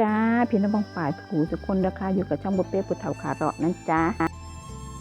จ้า พี่น้องบางป่ายผูทุกคนนะคะอยู่กับช่องบุฟเฟ่ปุถเถาขาเราะนั่นจ้า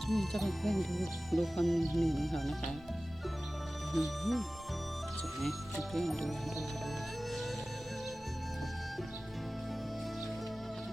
นี่จะเป็นเพื่อนดูดูความหนึ่งของเขานะคะอืมสวยไหมเพื่อนดูดูดู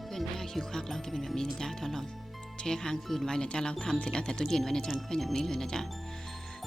เพื่อนย่าคิวคักเราจะเป็นแบบนี้นะจ๊ะถ้าเราแช่ค้างคืนไว้นะจ๊ะเราทำเสร็จแล้วแต่ตู้เย็นไว้นะจ๊ะเพื่อนอย่างนี้เลยนะจ๊ะ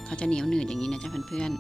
เขาจะเหนียวหนืดอย่างนี้นะจ๊ะเพื่อน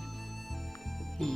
ๆนี่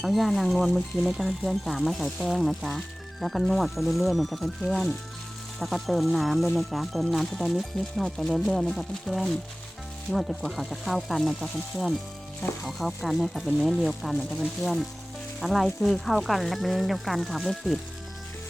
เอาย่านางนวลเมื่อกี้นะจ๊ะเพื่อนๆจ๋ามาใส่แป้งนะจ๊ะ แล้วก็นวดไปเรื่อยๆนะจ๊ะเพื่อนๆแล้วก็เติมน้ำด้วยนะจ๊ะเติมน้ำทีละนิดนิดๆนวดไปเรื่อยๆนะจ๊ะเพื่อนๆนวดจนกว่าเขาจะเข้ากันนะจ๊ะเพื่อนๆถ้เขาเข้ากันให้เขาเป็นเนื้อเดียวกันนะจ๊ะเพื่อนๆอะไรคือเข้ากันและเป็นเนื้อเดียวกันค่ะไม่ติด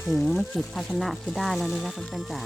ถึงไม่ติดภาชนะคือได้แล้วนะจ๊ะเพื่อนๆจ๋า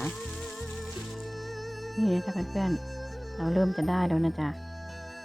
นี่นะจ๊ะเพื่อนๆเราเริ่มจะได้แล้วนะจ๊ะ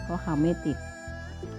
เพราะเขาไม่ติด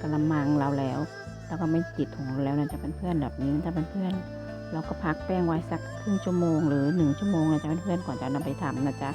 กระมังเราแล้ว แล้วก็ไม่ติดถุงแล้วนะจ๊ะเพื่อนๆแบบนี้นะจ๊ะเพื่อนๆ เราก็พักแป้งไว้สักครึ่งชั่วโมงหรือหนึ่งชั่วโมงนะจ๊ะเพื่อนๆก่อนจะนำไปทำนะจ๊ะ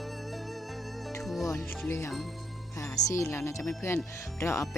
ทั่วเหลืองผ่าซีดแล้วนะจ๊ะเพื่อนๆเราเอาไป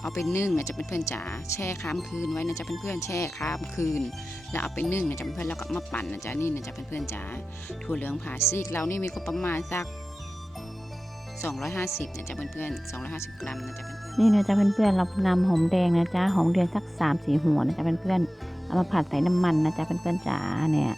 เอาไปนึ่งนะจ๊ะเพื่อนๆจ๋าแช่ค้างคืนไว้นะจ๊ะเพื่อนๆแช่ค้างคืน แล้วเอาไปนึ่งนะจ๊ะเพื่อนๆแล้วก็มาปั่นนะจ๊ะนี่นะจ๊ะเพื่อนๆจ๋าถั่วเหลืองผ่าซีกเรานี่มีก็ประมาณสัก250นะจ๊ะเพื่อนๆ250 กรัมนะจ๊ะเพื่อนๆนี่นะจ๊ะเพื่อนๆเรานำหอมแดงนะจ๊ะหอมแดงสักสามสี่หัวนะจ๊ะเพื่อนๆ เอามาผัดใส่น้ำมันนะจ๊ะเพื่อนๆจ๋าเนี่ย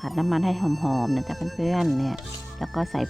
ผัดน้ำมันให้หอมๆนะจ๊ะเพื่อนๆเนี่ย แล้วก็ใส่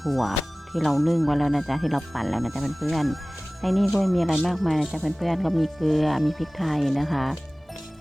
ถั่วที่เรานึ่งไว้แล้วนะจ๊ะที่เราปั่นแล้วนะจ๊ะเพื่อนๆในนี้ก็มีอะไรมากมายนะจ๊ะเพื่อนๆก็มีเกลือมีพริกไทยนะคะ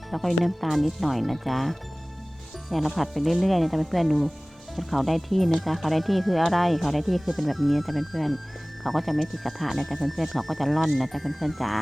แล้วก็มีน้ำตาลนิดหน่อยนะจ๊ะเนี่ยเราผัดไปเรื่อยๆนะจ๊ะเพื่อนๆดูจนเขาได้ที่นะจ๊ะเขาได้ที่คืออะไร เขาได้ที่คือเป็นแบบนี้นะจ๊ะเพื่อนๆเขาก็จะไม่ติดกระทะนะจ๊ะเพื่อนๆเขาก็จะร่อนนะจ๊ะเพื่อนๆจ๋า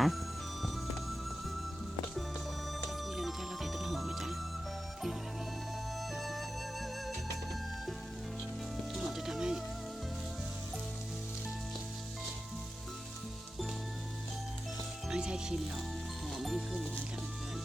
ไม่ใช่ชิมหรอกหอมยิ่งขึ้นนะจ๊ะเพื่อน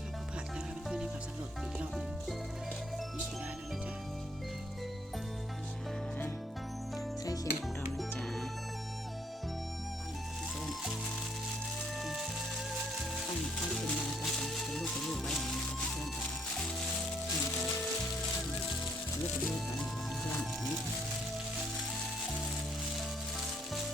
แล้วก็ผัดนะคะเพื่อนๆให้เขาสลดอีกรอบ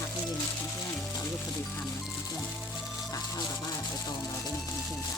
ผัดแล้วเพักให้เย็นเพื่อนเอาลูกพอดีคำนะคะเพื่อนๆกะเท่ากับว่าใบตองเราด้วยนะเพื่อนๆจ๋า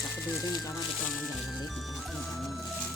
เราก็ดูด้วยนะคะว่าใบตองมันใหญ่หรือเล็กนะเพื่อนจ๋าเนี่ยนะคะ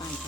ปั้นไป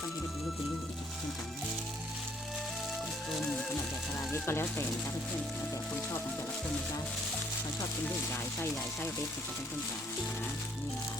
ปั้นให้เป็นลูกเป็นลูกนะเพื่อนจ๋า กลมขนาดใหญ่ขนาดนี้ก็แล้วแต่นะเพื่อนๆแล้วแต่คนชอบของแต่ละคนนะจ๊ะเขาชอบกินลูกใหญ่ไส้ใหญ่ไส้เล็กนะจ๊ะเพื่อนๆจ๋านะนี่นะคะ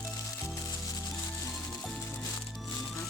นะคะ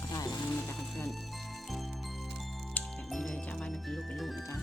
ก็ได้แล้วนี่นะจ๊ะเพื่อนๆแบบนี้เลยจะเอาไว้มันเป็นลูกเป็นลูกนะจ๊ะ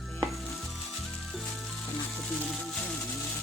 ขนาดพอดีนะเพื่อนๆอย่างนี้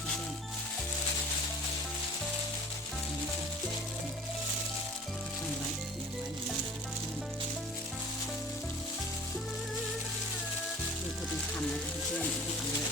คำนะเพื่อนๆเอาเยอะ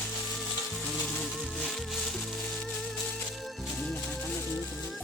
เอาเยอะเอาเยอะแบบนี้นะคะตั้งไว้เป็นลูกเป็นลูก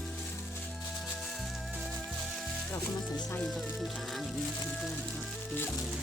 เราก็มาใส่ไส้จะเป็นขาอย่างนี้เพื่อนๆก็ตีเอาอย่างนี้เลยแล้วก็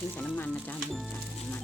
ทิ้งใส่น้ำมันนะจ๊ะนี่จ้ะน้ำมั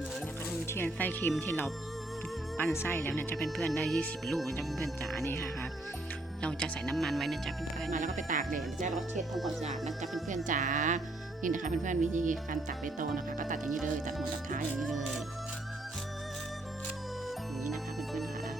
นเอาไว้เทียนไส้ครีมที่เรา นไส้แล้วเนี่ยจะเป็นเพื่อนๆได้ 20 ลูกจะเป็นเพื่อนๆจ๋านี่ค่ะครับเราจะใส่น้ำมันไว้นะจ๊ะเพื่อนๆมาแล้วก็ไปตากแดดนะจ๊ะแล้วก็เช็ดทำความสะอาดนะจ๊ะเพื่อนๆจ๋านี่นะคะเพื่อนๆวิธีการตัดใบตองนะคะ ก็ตัดอย่างนี้เลยตัดหัวตัดท้ายอย่างนี้เลยอย่างนี้นะคะเพื่อนๆค่ะ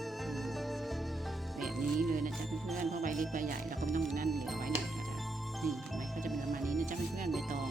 แบบนี้เลยนะจ๊ะเพื่อนๆเพราะใบเล็กใบใหญ่เราก็ไม่ต้องนั่นเหลือไว้หน่อยนะคะนี่เห็นไหมก็จะเป็นประมาณนี้นะจ๊ะเพื่อนๆใบตอง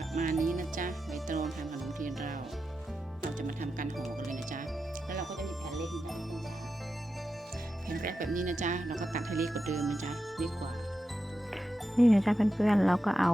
ประมาณนี้นะจ๊ะใบตองทำขนมเทียนเรา จะมาทำการห่อกันเลยนะจ๊ะ แล้วเราก็จะมีแผ่นเล็กนะจ๊ะแผ่นแรกแบบนี้นะจ๊ะ เราก็ตัดให้เล็กกว่าเดิมนะจ๊ะเล็กกว่า นี่นะจ๊ะเพื่อนๆ เราก็เอา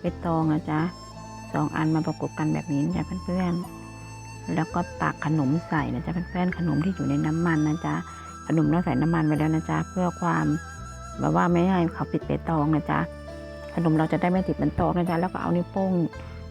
ใบตองนะจ๊ะสองอันมาประกบกันแบบนี้นะจ๊ะเพื่อนๆ แล้วก็ตักขนมใส่นะจ๊ะเพื่อนๆ ขนมที่อยู่ในน้ำมันนะจ๊ะ ขนมเราใส่น้ำมันไปแล้วนะจ๊ะ เพื่อความแบบว่าไม่ให้เขาปิดใบตองนะจ๊ะ ขนมเราจะได้ไม่ติดใบตองนะจ๊ะ แล้วก็เอานิ้วโป้ง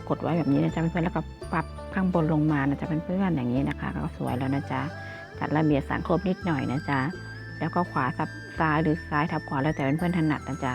กดไว้แบบนี้นะจ๊ะเพื่อนๆแล้วก็ปรับข้างบนลงมานะจ๊ะเพื่อนๆอย่างนี้นะคะ ก็สวยแล้วนะจ๊ะจัดระเบียบสังคมนิดหน่อยนะจ๊ะแล้วก็ขวาทับซ้ายหรือซ้ายทับขวาแล้วแต่เพื่อนๆถนัดนะจ๊ะ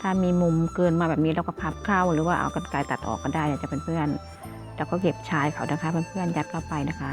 ถ้ามีมุมเกินมาแบบนี้เราก็พับเข้าหรือว่าเอากรรไกรตัดออกก็ได้นะจะเพื่อนๆแล้วก็เก็บชายเขานะคะ เพื่อนๆยัดเข้าไปนะคะ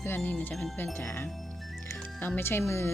เพื่อนๆนี่นะจ๊ะเพื่อนๆจ๋าเราไม่ใช่มือ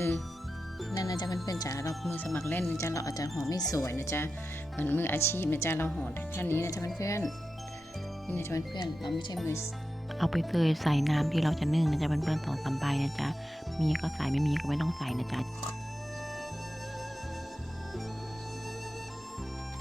นั่นนะจ๊ะเพื่อนๆจ๋าเรามือสมัครเล่นนะจ๊ะเราอาจจะห่อไม่สวยนะจ๊ะเหมือนมืออาชีพนะจ๊ะเราห่อเท่านี้นะจ๊ะเพื่อนๆนี่นะจ๊ะเพื่อนๆเราไม่ใช่มือเอาไปเตยใส่น้ำที่เราจะนึ่งนะจ๊ะเพื่อนๆสองสามใบนะจ๊ะมีก็ใส่ไม่มีก็ไม่ต้องใส่นะจ๊ะ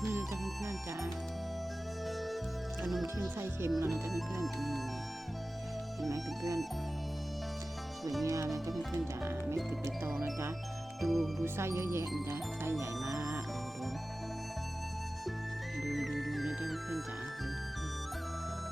นี่นะจ๊ะเพื่อนๆจ๋าขนมเทียนไส้เค็มเรานะจ๊ะเพื่อนๆื่อนสวยงามนะจ๊ะเพื่อนๆจ๋าไม่ติดไปตโตนะจ๊ะดูดูไส้เยอะแยะนะจ๊ะไส้ใหญ่มากดูดูดูดูนะจ๊ะเพื่อนๆจ๋า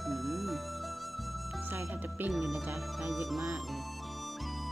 อืมไส้ถ้าจะปิ้งเลยนะจ๊ะไส้เยอะมากเลย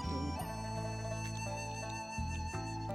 ดู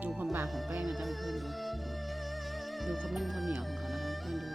ดูความบางของแป้งนะจ๊ะเพื่อนๆดูดูความนุ่มความเหนียวของเขานะคะเพื่อนดู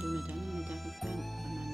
ดูนะจ๊ะนะจ๊ะเพื่อนๆประมาณ